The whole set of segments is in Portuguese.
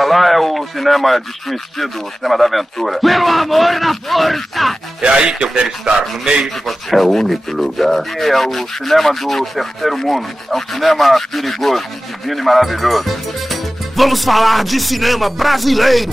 Pra lá é o cinema desconhecido, o cinema da aventura. Pelo amor na força! É aí que eu quero estar, no meio de você. É o único lugar. Aqui é o cinema do terceiro mundo. É um cinema perigoso, divino e maravilhoso. Vamos falar de cinema brasileiro!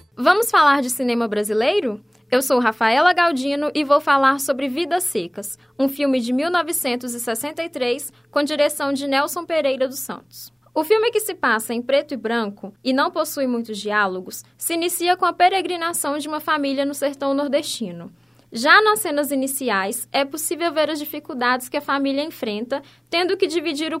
Vamos falar de cinema brasileiro? Eu sou Rafaela Galdino e vou falar sobre Vidas Secas, um filme de 1963 com direção de Nelson Pereira dos Santos. O filme que se passa em preto e branco e não possui muitos diálogos se inicia com a peregrinação de uma família no sertão nordestino. Já nas cenas iniciais, é possível ver as dificuldades que a família enfrenta, tendo que dividir o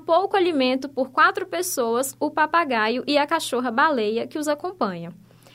pouco alimento por quatro pessoas, o papagaio e a cachorra baleia que os acompanham.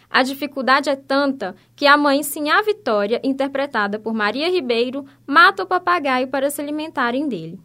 A dificuldade é tanta que a mãe Sinhá Vitória, interpretada por Maria Ribeiro, mata o papagaio para se alimentarem dele.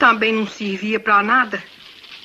Também não servia para nada,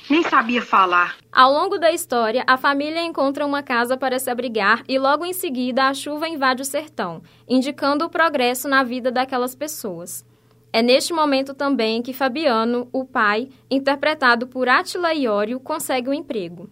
nem sabia falar. Ao longo da história, a família encontra uma casa para se abrigar e logo em seguida a chuva invade o sertão, indicando o progresso na vida daquelas pessoas. É neste momento também que Fabiano, o pai, interpretado por Atila Iório, consegue o um emprego.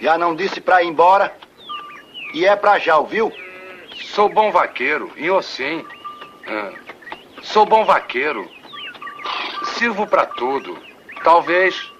Já não disse para ir embora? E é pra já, ouviu? Sou bom vaqueiro, e eu sim. Ah, sou bom vaqueiro. Sirvo para tudo. Talvez.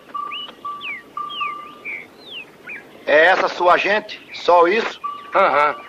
É essa sua gente? Só isso? Aham. Uhum.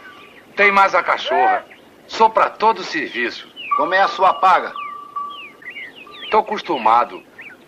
Tem mais a cachorra. Sou para todo serviço. Como é a sua paga? Tô acostumado.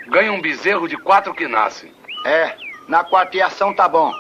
Ganho um bezerro de quatro que nasce. É, na quarteação tá bom.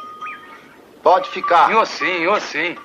Pode ficar. Eu sim, eu sim.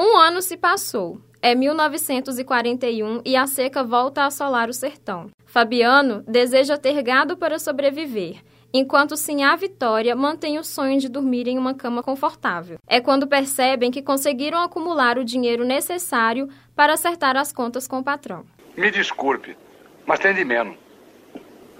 Um ano se passou. É 1941 e a seca volta a assolar o sertão. Fabiano deseja ter gado para sobreviver, enquanto Sinhá Vitória mantém o sonho de dormir em uma cama confortável. É quando percebem que conseguiram acumular o dinheiro necessário para acertar as contas com o patrão. Me desculpe, mas tem de menos.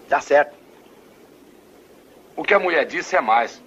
Tá certo. O que a mulher disse é mais.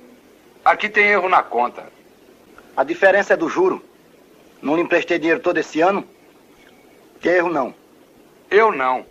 Aqui tem erro na conta. A diferença é do juro. Não lhe emprestei dinheiro todo esse ano? Tem erro não. Eu não.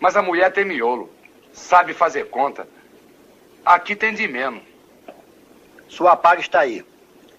Mas a mulher tem miolo. Sabe fazer conta. Aqui tem de menos. Sua paga está aí.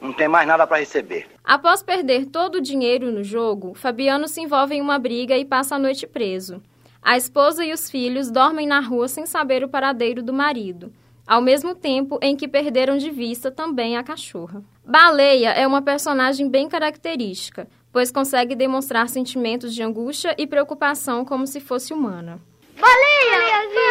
Não tem mais nada para receber. Após perder todo o dinheiro no jogo, Fabiano se envolve em uma briga e passa a noite preso. A esposa e os filhos dormem na rua sem saber o paradeiro do marido, ao mesmo tempo em que perderam de vista também a cachorra. Baleia é uma personagem bem característica, pois consegue demonstrar sentimentos de angústia e preocupação como se fosse humana. Baleia!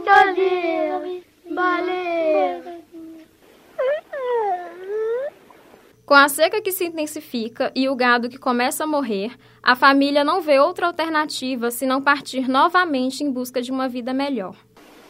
Baleia! Baleia! Baleia! Com a seca que se intensifica e o gado que começa a morrer, a família não vê outra alternativa senão partir novamente em busca de uma vida melhor.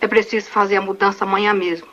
É preciso fazer a mudança amanhã mesmo.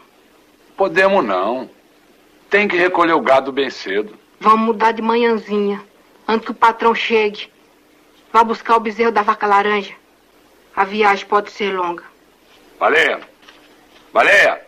Podemos não. Tem que recolher o gado bem cedo. Vamos mudar de manhãzinha, antes que o patrão chegue. Vá buscar o bezerro da vaca laranja. A viagem pode ser longa. Baleia! Baleia!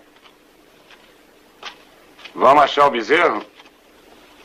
Vamos achar o bezerro?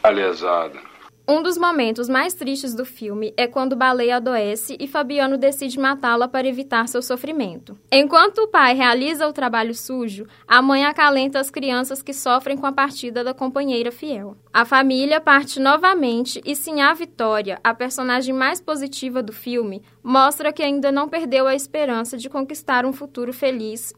Alesada. Um dos momentos mais tristes do filme é quando Baleia adoece e Fabiano decide matá-la para evitar seu sofrimento. Enquanto o pai realiza o trabalho sujo, a mãe acalenta as crianças que sofrem com a partida da companheira fiel. A família parte novamente e Sinhá Vitória, a personagem mais positiva do filme, mostra que ainda não perdeu a esperança de conquistar um futuro feliz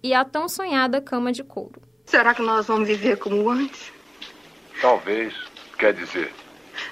e a tão sonhada cama de couro. Será que nós vamos viver como antes? Talvez. Quer dizer,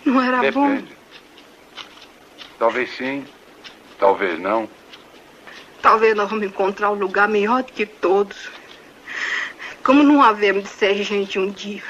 não era depende. bom? Talvez sim, talvez não. Talvez nós vamos encontrar um lugar melhor do que todos. Como não havemos de ser gente um dia.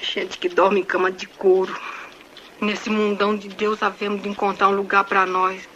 Gente que dorme em cama de couro. Nesse mundão de Deus havemos de encontrar um lugar para nós.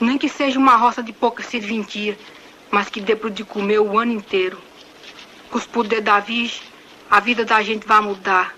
Nem que seja uma roça de pouca serventia, mas que dê pro de comer o ano inteiro. Com os poderes da Virgem, a vida da gente vai mudar.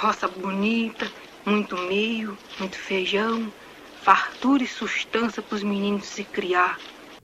Roça bonita, muito meio, muito feijão, fartura e sustância para os meninos se criar.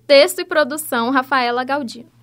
Texto e produção Rafaela Galdino.